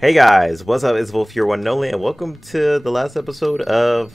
Hey guys, what's up? It's Volf here, one and and welcome to the last episode of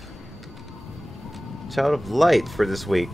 Child of Light for this week.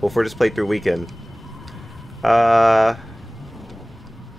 Well, for this playthrough weekend. Uh,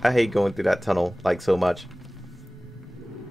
I hate going through that tunnel like so much.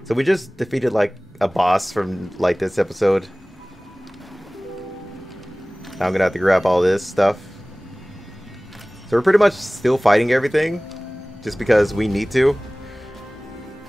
So we just defeated like a boss from like this episode. Now I'm gonna have to grab all this stuff. So we're pretty much still fighting everything, just because we need to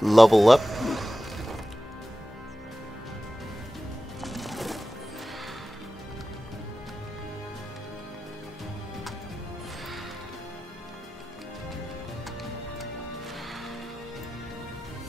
level up.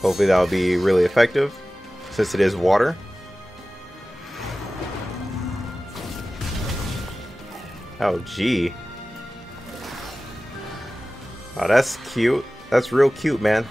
Hopefully that will be really effective, since it is water. Oh, gee. Oh, that's cute. That's real cute, man.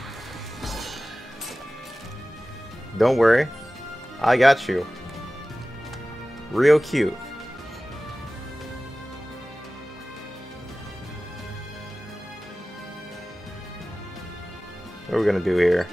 Don't worry. I got you. Real cute. What are we gonna do here?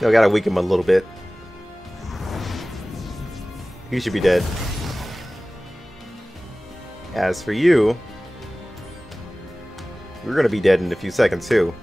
No, gotta weaken him a little bit. You should be dead. As for you, you're gonna be dead in a few seconds too.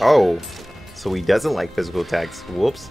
Oh, so he doesn't like physical attacks. Whoops.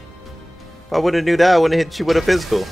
If I would have knew that, I would have hit you with a physical.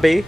B.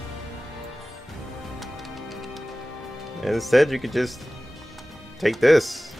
Instead, you could just take this.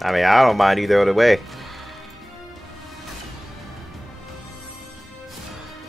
I mean, I don't mind either way.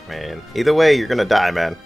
Man, either way, you're gonna die, man.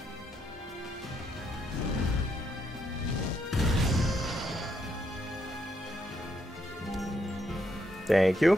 Thank you.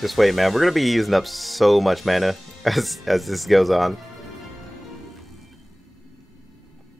Just wait, man. We're gonna be using up so much mana as as this goes on.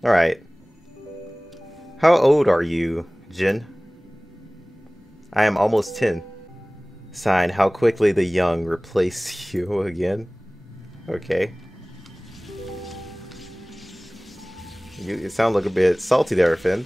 All right. How old are you, Gen? I am almost 10. Sign, how quickly the young replace you again. Okay. You, you sound like a bit salty there, Finn.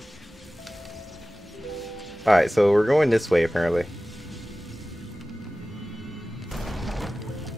Alright, so we're going this way, apparently.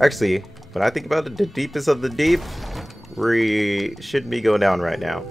Actually, when I think about it, the deepest of the deep, we shouldn't be going down right now.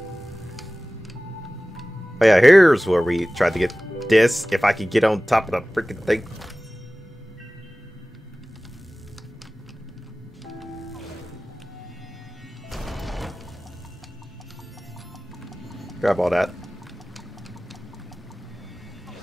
Oh yeah, here's where we tried to get this, if I could get on top of the freaking thing. Grab all that.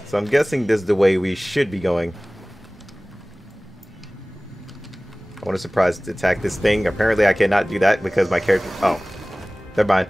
So I'm guessing this is the way we should be going. I want to surprise attack this thing. Apparently I cannot do that because my character... Oh. Never mind.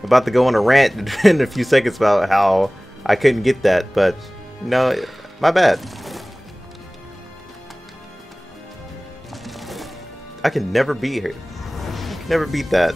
I'm about to go on a rant in a few seconds about how I couldn't get that, but no, my bad. I can never beat her. Never beat that.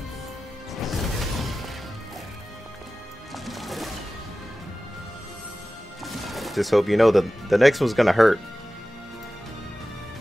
Just hope you know that the next one's gonna hurt.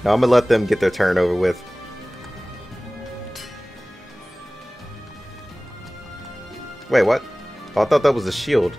Now I'm gonna let them get their turn over with. Wait, what? Oh, I thought that was a shield.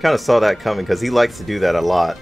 Kind of saw that coming because he likes to do that a lot.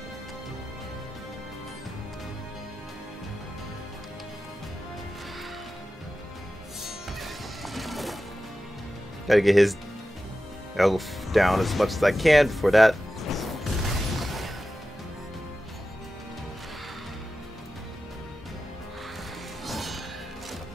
Gotta get his elf down as much as I can for that.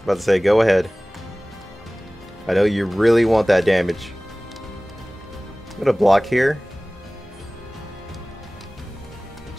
About to say, go ahead. I know you really want that damage. I'm gonna block here.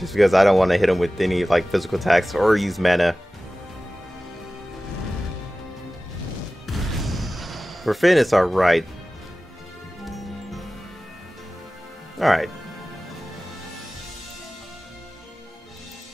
Just because I don't want to hit him with any like physical attacks or use mana. For Finn, it's alright. Alright.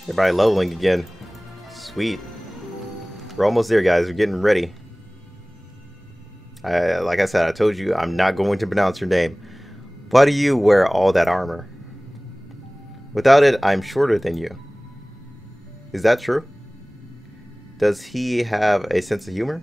Everybody leveling again. Sweet. We're almost there, guys. We're getting ready. I, like I said, I told you I'm not going to pronounce your name. Why do you wear all that armor? Without it, I'm shorter than you. Is that true? Does he have a sense of humor?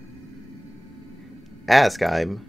Ask, I'm.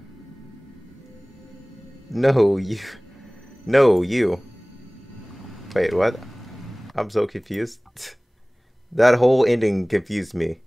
No, you. No, you. Wait, what? I'm so confused. that whole ending confused me.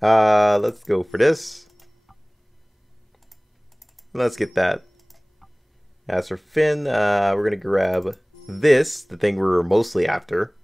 Uh, let's go for this. Let's get that. As for Finn, uh, we're to grab this, the thing we were mostly after.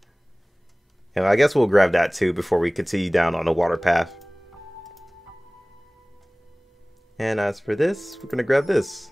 And I guess we'll grab that too before we continue down on the water path. And as for this, we're going to grab this.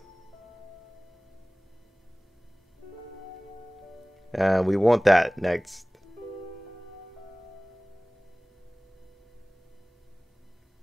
And we want that next.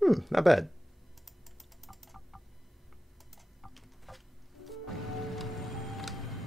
Hmm, not bad.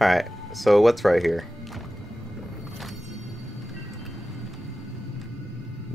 Alright, so what's right here?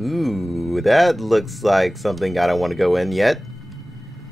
Ooh, that looks like something I don't want to go in yet.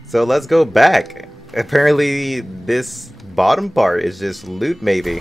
So let's go back. Apparently this bottom part is just loot maybe.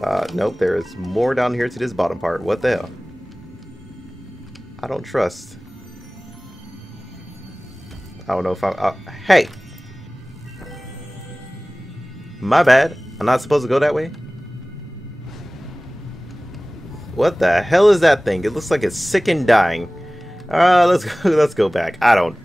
Uh, nope, there is more down here to this bottom part. What the hell? I don't trust. I don't know if I'm... Uh, hey! My bad. I'm not supposed to go that way? What the hell is that thing? It looks like it's sick and dying. Uh, let's go, let's go back. I don't...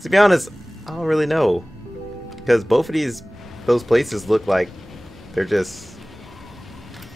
To be honest, I don't really know. Because both of these... Those places look like they're just...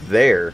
There.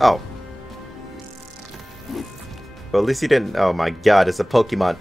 Oh. Well, at least he didn't... Oh my god, it's a Pokemon.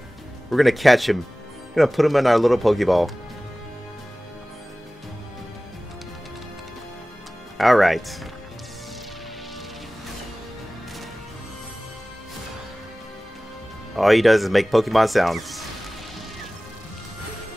We're gonna catch him. We're gonna put him in our little Pokeball. Alright. All he does is make Pokemon sounds.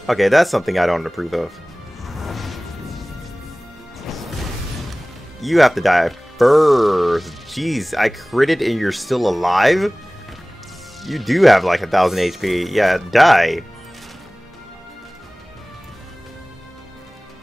Okay, that's something I don't approve of. You have to die first. Jeez, I critted and you're still alive? You do have like a thousand HP. Yeah, die.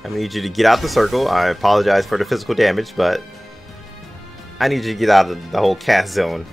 I need you to get out the circle. I apologize for the physical damage, but I need you to get out of the whole cast zone.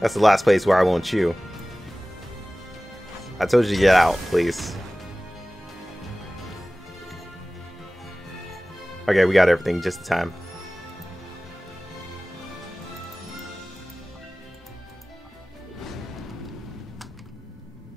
That's the last place where I want you. I told you to get out, please. Okay, we got everything just in time.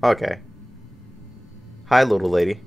Okay. Hi, little lady.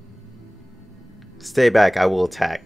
Stay back, I will attack.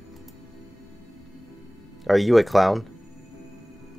Are you a clown?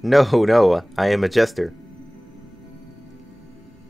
No, no, I am a jester.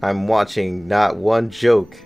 I'm watching not one joke.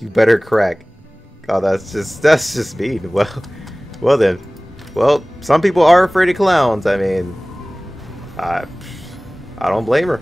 You better crack. Oh, that's just that's just mean. Well, well then. Well, some people are afraid of clowns. I mean, I I don't blame her.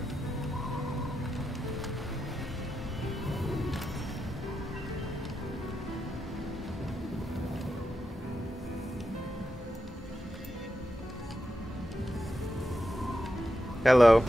Hello.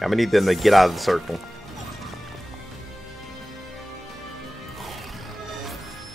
I'm gonna need them to get out of the circle.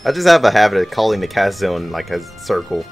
I just have a habit of calling the cast zone like a circle.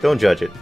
Don't judge it.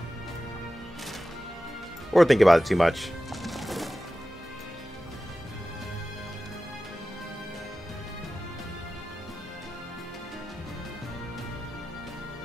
Or think about it too much.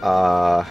Uh...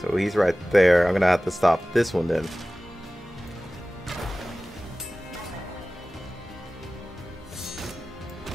So he's right there. I'm going to have to stop this one then.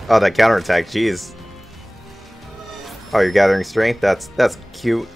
Oh, that counterattack, jeez. Oh, you're gathering strength? That's that's cute.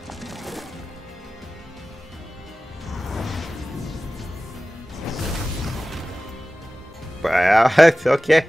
But, okay.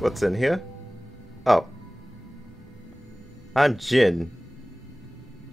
What's in here? Oh. I'm Gen.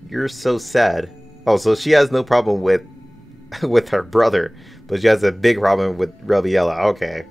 You're so sad. Oh, so she has no problem with with her brother, but she has a big problem with Rubella. Okay.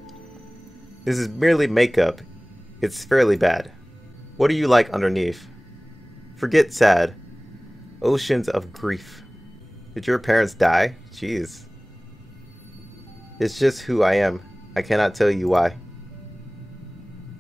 This is merely makeup. It's fairly bad. What do you like underneath? Forget sad. Oceans of grief. Did your parents die? Jeez. It's just who I am. I cannot tell you why.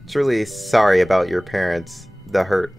Truly sorry about your parents. The hurt.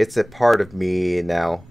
It's a part of me now.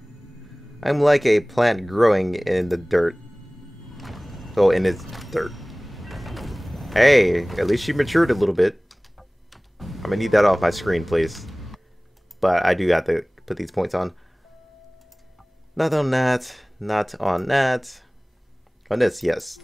I'm like a plant growing in the dirt. Oh, in its dirt. Hey, at least she matured a little bit. I'm gonna need that off my screen, please. But I do have to put these points on. Not on that. Not on that. On this, yes.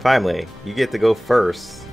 Finally, you get to go first.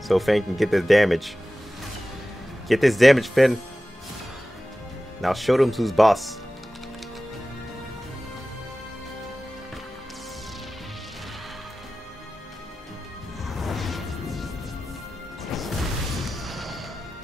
So Fang can get this damage. Get this damage, Finn. Now show them who's boss.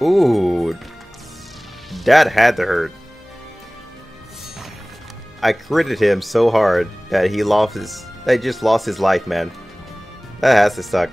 Ooh. That had to hurt. I critted him so hard that he lost his... That just lost his life, man. That has to suck.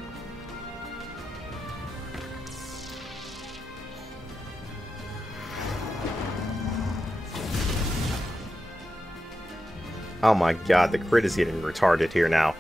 Oh my god, the crit is getting retarded here now.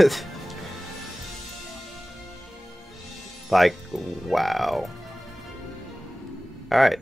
like, wow. Alright.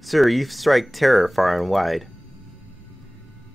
Sir, you strike terror far and wide.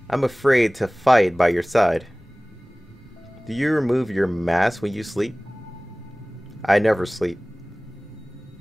I'm afraid to fight by your side. Do you remove your mask when you sleep? I never sleep.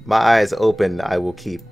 My eyes open, I will keep.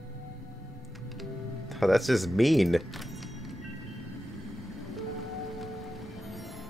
Oh, that's just mean.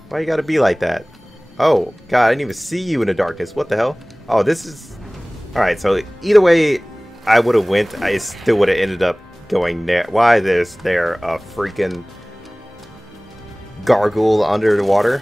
Why you gotta be like that? Oh, God, I didn't even see you in the darkness. What the hell? Oh, this is... Alright, so either way I would have went, I still would have ended up going there. Why is there a freaking gargoyle under the water?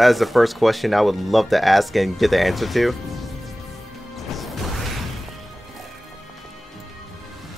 That is the first question I would love to ask and get the answer to.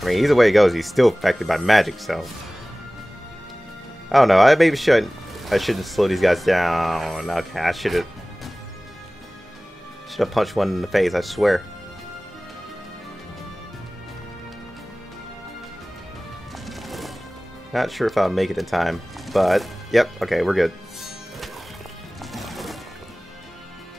I mean, either way it goes, he's still affected by magic, so... I don't know, I maybe should I shouldn't slow these guys down. Okay, I should have... Should have punched one in the face, I swear. Not sure if I'll make it in time, but... Yep, okay, we're good.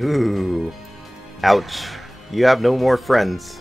Ooh. Ouch. You have no more friends.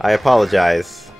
I apologize.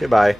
Goodbye.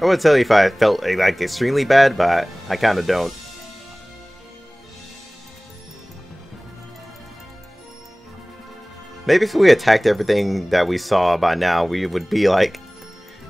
I would tell you if I felt like extremely bad, but I kind of don't. Maybe if we attacked everything that we saw by now, we would be like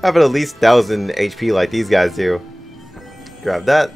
having at least 1000 HP like these guys do. Grab that.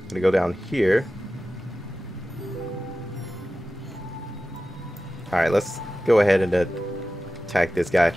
I'm gonna go down here. Alright, let's go ahead and attack this guy.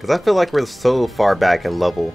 Because I feel like we're so far back in level.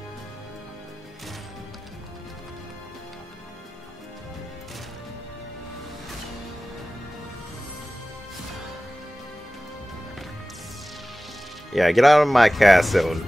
Yeah, get out of my cast zone.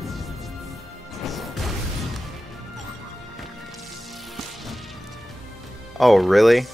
Oh, really?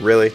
Really?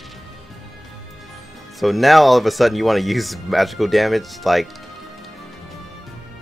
So now all of a sudden you want to use magical damage? Like,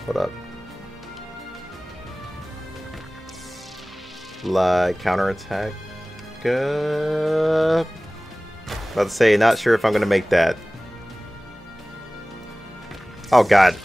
hold up. Like counterattack. Uh, about to say, not sure if I'm gonna make that. Oh god.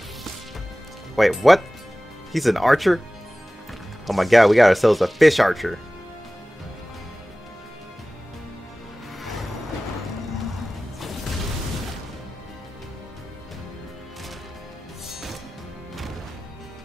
Wait, what? He's an archer? Oh my god, we got ourselves a fish archer.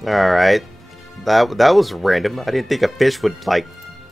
Alright. That, that was random. I didn't think a fish would, like,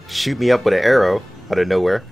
shoot me up with an arrow out of nowhere.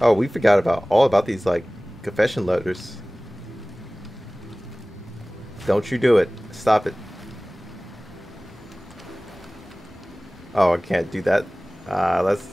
Oh, we forgot about all about these, like, confession letters. Don't you do it. Stop it. Oh, I can't do that. Uh, let's...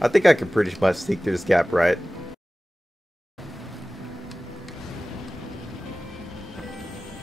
I think I can pretty much sneak through this gap, right?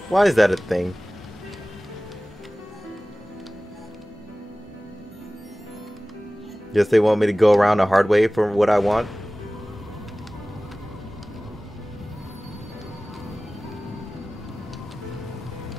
Why is that a thing? Guess they want me to go around the hard way for what I want?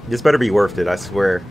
This better be worth it, I swear.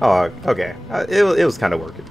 Oh, okay. Uh, it, it was kind of working.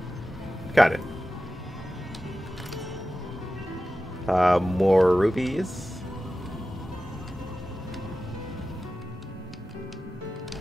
Got it. Uh, more rubies.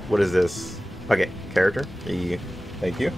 What is this? Okay, character. E Thank you.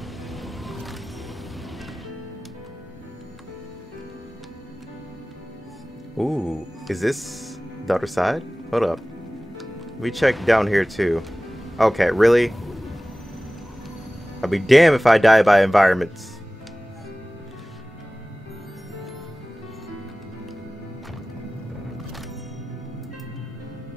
Ooh, is this the other side? Hold up. We check down here too. Okay, really? I'll be damned if I die by environments.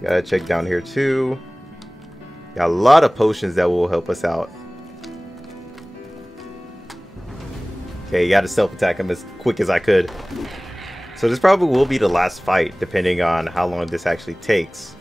Gotta check down here too. Got a lot of potions that will help us out. Okay, you gotta self-attack him as quick as I could. So this probably will be the last fight, depending on how long this actually takes.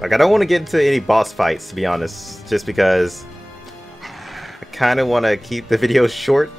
Like, I don't want to get into any boss fights, to be honest, just because I kind of want to keep the video short.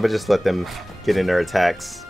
I'm gonna just let them get in their attacks.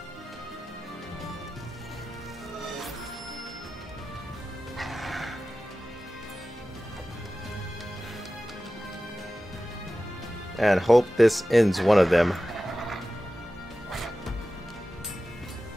And hope this ends one of them.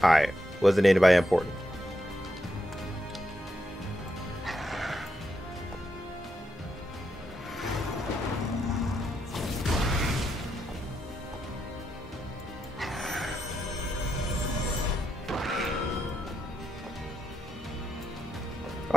Alright, wasn't anybody important.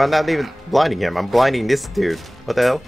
I'm not even blinding him. I'm blinding this dude. What the hell?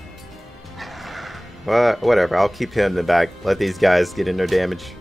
Well, whatever. I'll keep him in the back. Let these guys get in their damage.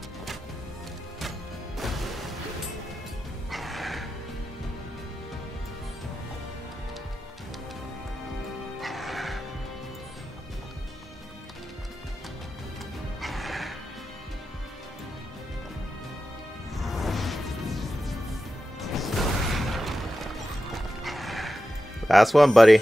Last one, buddy.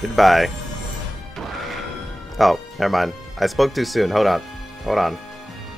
Goodbye. Oh, never mind. I spoke too soon. Hold on. Hold on.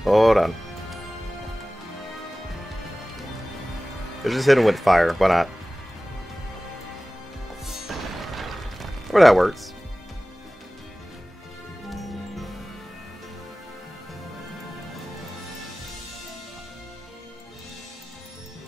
Hold on. Let's just hit him with fire. Why not? Or that works.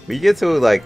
When you get to like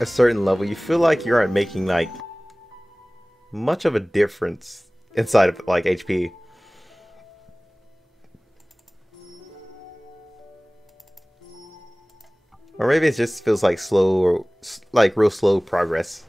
a certain level, you feel like you aren't making like much of a difference inside of like HP. Or maybe it just feels like slow or like real slow progress.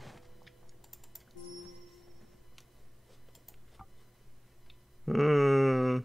Hmm.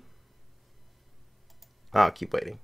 I'll keep waiting.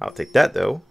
I'll take that though.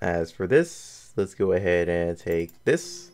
As for this, let's go ahead and take this.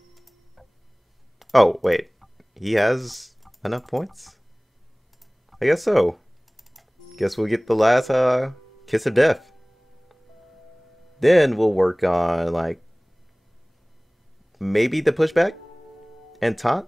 Oh, wait. He has enough points? I guess so. Guess we'll get the last uh, Kiss of Death. Then we'll work on like maybe the pushback and taunt.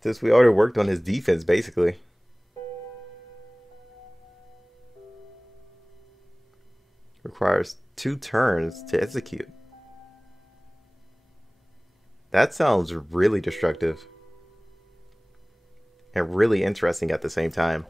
Since we already worked on his defense, basically. Requires two turns to execute. That sounds really destructive. And really interesting at the same time.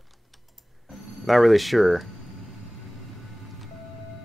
Not really sure.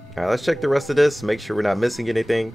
Alright, let's check the rest of this, make sure we're not missing anything.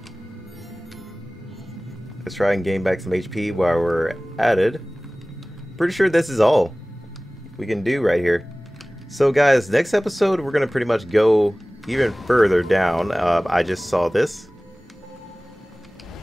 Let's try and gain back some HP while we're at it. Pretty sure this is all we can do right here. So guys, next episode we're going to pretty much go even further down. Uh, I just saw this.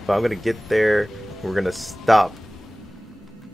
But I'm going to get there. We're going to stop.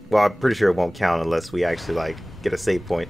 Well, I'm pretty sure it won't count unless we actually like get a save point.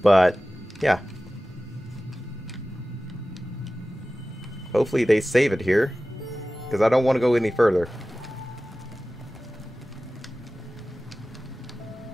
But, yeah. Hopefully they save it here. Because I don't want to go any further.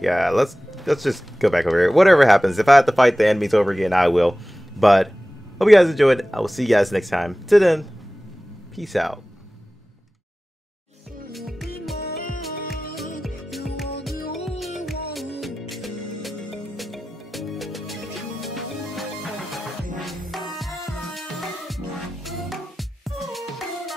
Yeah, let's let's just go back over here. Whatever happens, if I have to fight the enemies over again, I will. But, hope you guys enjoyed. I will see you guys next time. Till then, peace out.